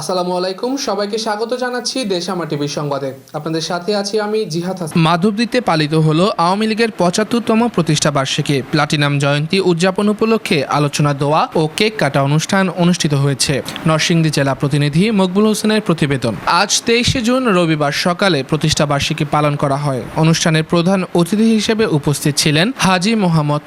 আসসালামু আলাইকুম, সবাইকে স্বাগত জানাচ্ছি দেশ আমার টিভির সংবাদে। আপনাদের সাথে আছি আমি জিহাদ হাসান। মাধবদীতে পালিত হলো আওয়ামী লীগের পঁচাত্তরতম প্রতিষ্ঠা বার্ষিকী। প্লাটিনাম জয়ন্তী উদযাপন উপলক্ষে আলোচনা, দোয়া ও কেক কাটা অনুষ্ঠান অনুষ্ঠিত হয়েছে। নরসিংদী জেলা প্রতিনিধি মকবুল হোসেনের প্রতিবেদন। আজ তেইশে জুন, রবিবার সকালে প্রতিষ্ঠা বার্ষিকী পালন করা হয়। অনুষ্ঠানের প্রধান অতিথি হিসেবে উপস্থিত ছিলেন হাজি মোহাম্মদ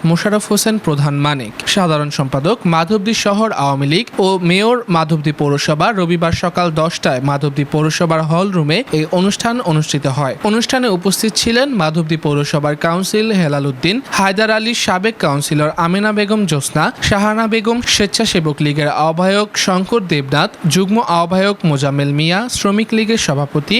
মোশাররফ হোসেন প্রধান মানিক। সাধারণ সম্পাদক মাধবদী শহর আওয়ামী লীগ ও মেয়র মাধবদী পৌরসভা রবিবার সকাল দশটায় মাধবদী পৌরসভার হল রুমে এই অনুষ্ঠান অনুষ্ঠিত হয়। অনুষ্ঠানে উপস্থিত ছিলেন মাধবদী পৌরসভার কাউন্সিল হেলাল উদ্দিন হায়দার আলী সাবেক কাউন্সিলর আমিনা বেগম জোসনা শাহানা বেগম স্বেচ্ছাসেবক লীগের আহ্বায়ক শঙ্কর দেবনাথ, যুগ্ম আহ্বায়ক মোজাম্মেল মিয়া, শ্রমিক লীগের সভাপতি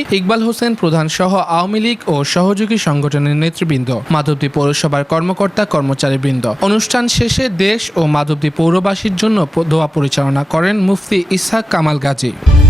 ইকবাল হোসেন প্রধান সহ আওয়ামী লীগ ও সহযোগী সংগঠনের নেতৃবৃন্দ, মাধবদী পৌরসভার কর্মকর্তা কর্মচারীবৃন্দ। অনুষ্ঠান শেষে দেশ ও মাধবদী পৌরবাসীর জন্য দোয়া পরিচালনা করেন মুফতি ইসহাক কামাল গাজী। sí.